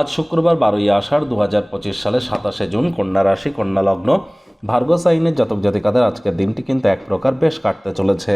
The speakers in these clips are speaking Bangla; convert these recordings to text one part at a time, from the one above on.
আজ শুক্রবার বারোই আষাঢ় দু হাজার পঁচিশ সালে সাতাশে জুন কন্যা রাশি, কন্যা লগ্ন। ভার্গস আইনের জাতক জাতিকাদের আজকের দিনটি কিন্তু এক প্রকার বেশ কাটতে চলেছে।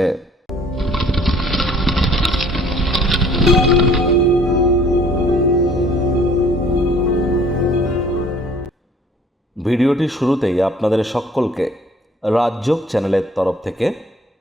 ভিডিওটি শুরুতেই আপনাদের সকলকে রাজযোগ চ্যানেলের তরফ থেকে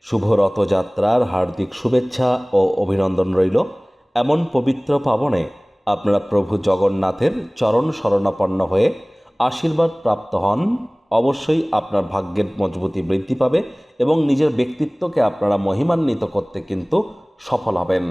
শুভ রথযাত্রার হার্দিক শুভেচ্ছা ও অভিনন্দন রইল। এমন পবিত্র পাবনে আপনারা প্রভু জগন্নাথের চরণ শরণাপন্ন হয়ে আশীর্বাদ প্রাপ্ত হন। অবশ্যই আপনার ভাগ্যের মজবুতি বৃদ্ধি পাবে এবং নিজের ব্যক্তিত্বকে আপনারা মহিমান্বিত করতে কিন্তু সফল হবেন।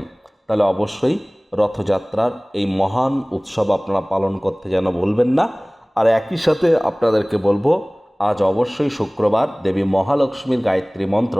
তাহলে অবশ্যই রথযাত্রার এই মহান উৎসব আপনারা পালন করতে যেন ভুলবেন না। আর একই সাথে আপনাদেরকে বলব, আজ অবশ্যই শুক্রবার দেবী মহালক্ষ্মীর গায়ত্রী মন্ত্র।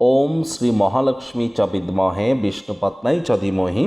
ওম শ্রী মহালক্ষ্মী চ বিদ্মহে বিষ্ণুপত্নাই চ ধীমহি।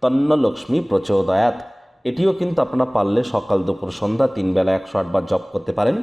তন্ন লক্ষ্মী প্রচোদয়াত। এটিও কিন্তু আপনারা পারলে সকাল দুপুর সন্ধ্যা তিন বেলা একশো আটবার জপ করতে পারেন।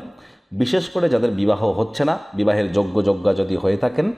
বিশেষ করে যাদের বিবাহ হচ্ছে না, বিবাহের যোগ্য যোগ্যা যদি হয়ে থাকেন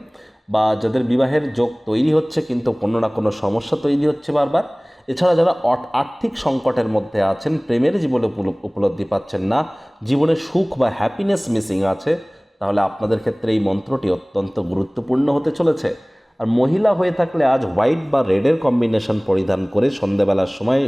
বা যাদের বিবাহের যোগ তৈরি হচ্ছে কিন্তু কোনো না কোনো সমস্যা তৈরি হচ্ছে বারবার, এছাড়া যারা আর্থিক সংকটের মধ্যে আছেন, প্রেমের জীবনে উপল- উপলব্ধি পাচ্ছেন না, জীবনে সুখ বা হ্যাপিনেস মিসিং আছে, তাহলে আপনাদের ক্ষেত্রে এই মন্ত্রটি অত্যন্ত গুরুত্বপূর্ণ হতে চলেছে। আর মহিলা হয়ে থাকলে আজ হোয়াইট বা রেডের কম্বিনেশন পরিধান করে সন্ধেবেলার সময়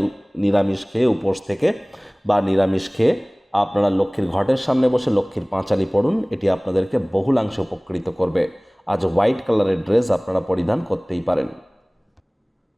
নিরামিষ খেয়ে উপোস থেকে বা নিরামিষ খেয়ে আপনারা লক্ষ্মীর ঘটের সামনে বসে লক্ষ্মীর পাঁচালি পড়ুন, এটি আপনাদেরকে বহুলাংশে উপকৃত করবে। আজ হোয়াইট কালারের ড্রেস আপনারা পরিধান করতেই পারেন।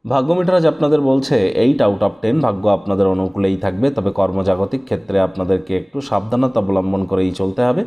ভাগ্যমিটার আজ আপনাদের বলছে, এইট আউট অফ টেন ভাগ্য আপনাদের অনুকূলেই থাকবে, তবে কর্মজাগতিক ক্ষেত্রে আপনাদেরকে একটু সাবধানতা অবলম্বন করেই চলতে হবে।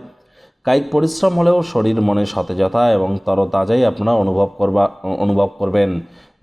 কায়িক পরিশ্রম হলেও শরীর, মনে সতেজতা এবং তরতাজাই আপনারা অনুভব করবা, অনুভব করবেন।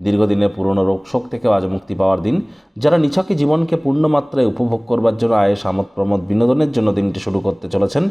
দীর্ঘদিনের পুরনো রোগ শোক থেকেও আজ মুক্তি পাওয়ার দিন। যারা নিছকে জীবনকে পূর্ণমাত্রায় উপভোগ করবার জন্য আয়ে সামত প্রমোদ বিনোদনের জন্য দিনটি শুরু করতে চলেছেন,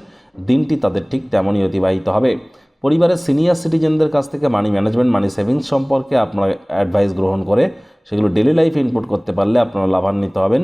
দিনটি তাদের ঠিক তেমনই অতিবাহিত হবে। পরিবারের সিনিয়র সিটিজেনদের কাছ থেকে মানি ম্যানেজমেন্ট, মানি সেভিংস সম্পর্কে আপনারা অ্যাডভাইস গ্রহণ করে সেগুলো ডেলি লাইফে ইনপুট করতে পারলে আপনারা লাভান্বিত হবেন।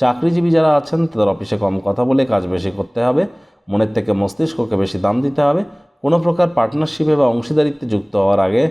চাকরিজীবী যারা আছেন, তাদের অফিসে কম কথা বলে কাজ বেশি করতে হবে। মনের থেকে মস্তিষ্ককে বেশি দাম দিতে হবে। কোনো প্রকার পার্টনারশিপে বা অংশীদারিত্বে যুক্ত হওয়ার আগে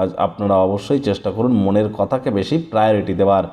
আজ আপনারা অবশ্যই চেষ্টা করুন মনের কথাকে বেশি প্রায়োরিটি দেওয়ার।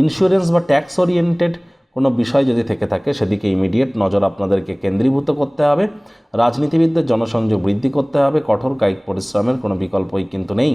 ইন্স্যুরেন্স বা ট্যাক্স ওরিয়েন্টেড কোনো বিষয় যদি থেকে থাকে, সেদিকে ইমিডিয়েট নজর আপনাদেরকে কেন্দ্রীভূত করতে হবে। রাজনীতিবিদদের জনসংযোগ বৃদ্ধি করতে হবে। কঠোর কায়িক পরিশ্রমের কোনো বিকল্পই কিন্তু নেই।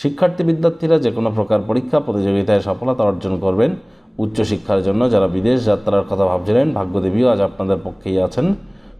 শিক্ষার্থী বিদ্যার্থীরা যে কোনো প্রকার পরীক্ষা, প্রতিযোগিতায় সফলতা অর্জন করবেন। উচ্চশিক্ষার জন্য যারা বিদেশ যাত্রার কথা ভাবছিলেন, ভাগ্যদেবীও আজ আপনাদের পক্ষেই আছেন।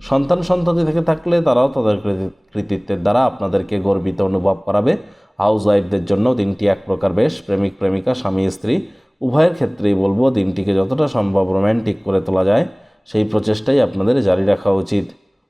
সন্তান সন্ততি থেকে থাকলে তারাও তাদের কৃতি- কৃতিত্বের দ্বারা আপনাদেরকে গর্বিত অনুভব করাবে। হাউস ওয়াইফদের জন্য দিনটি এক প্রকার বেশ। প্রেমিক, প্রেমিকা, স্বামী, স্ত্রী, উভয়ের ক্ষেত্রেই বলব দিনটিকে যতটা সম্ভব রোম্যান্টিক করে তোলা যায়, সেই প্রচেষ্টাই আপনাদের জারি রাখা উচিত।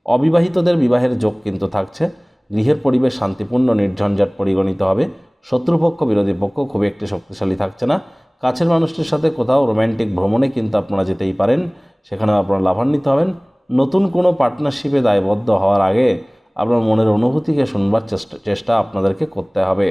অবিবাহিতদের বিবাহের যোগ কিন্তু থাকছে। গৃহের পরিবেশ শান্তিপূর্ণ, নির্ঝঞ্ঝাট পরিগণিত হবে। শত্রুপক্ষ, বিরোধী পক্ষ খুব একটি শক্তিশালী থাকছে না। কাছের মানুষটির সাথে কোথাও রোম্যান্টিক ভ্রমণে কিন্তু আপনারা যেতেই পারেন। সেখানেও আপনারা লাভান্বিত হবেন। নতুন কোনো পার্টনারশিপে দায়বদ্ধ হওয়ার আগে আপনার মনের অনুভূতিকে শুনবার চেষ্টা চেষ্টা আপনাদেরকে করতে হবে।